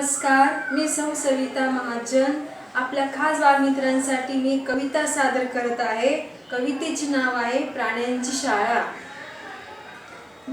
नमस्कार मी सौ सविता महाजन. आपल्या खास बालमित्रांसाठी मी कविता सादर करत आहे. कवितेचे नाव आहे प्राण्यांची शाळा.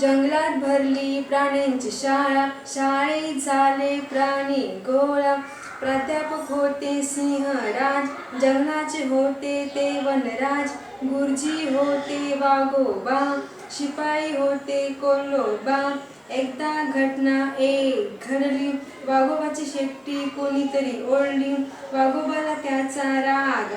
जंगलात भरली प्राण्यांची शाळा. शाळेत झाले प्राणी गोळा. प्राध्यापक होते सिंहराज. जंगलाचे होते ते वनराज. गुरुजी होते वाघोबा. शिपाई होते कोल्होबा. एकदा घटना एक घडली. वाघोबाची शेपटी कोणीतरी ओढली वाघोबाला त्याचा राग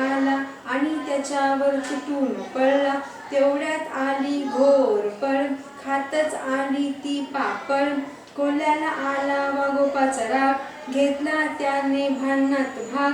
आला आणि त्याच्यावर चुटून पडला. तेवढ्यात आली घोर पण खातच आली ती पापड. कोल्याला आला वाघोबाचा राग. घेतला त्याने भांडणात भाग.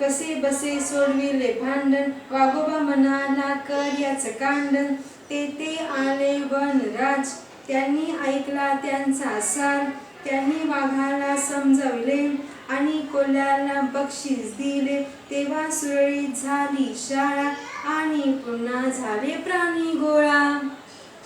कसे बसे सोडविले भांडण? वाघोबा म्हणाला कर याचं कांडण. तेथे आले वनराज. त्यांनी ऐकला त्यांचा सार. त्यांनी वाघाला समजवले आणि कोल्ह्याला बक्षीस दिले. तेव्हा सुरळीत झाली शाळा आणि पुन्हा झाले प्राणी गोळा.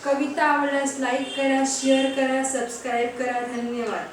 कविता आवडल्यास लाईक करा शेअर करा सबस्क्राईब करा. धन्यवाद.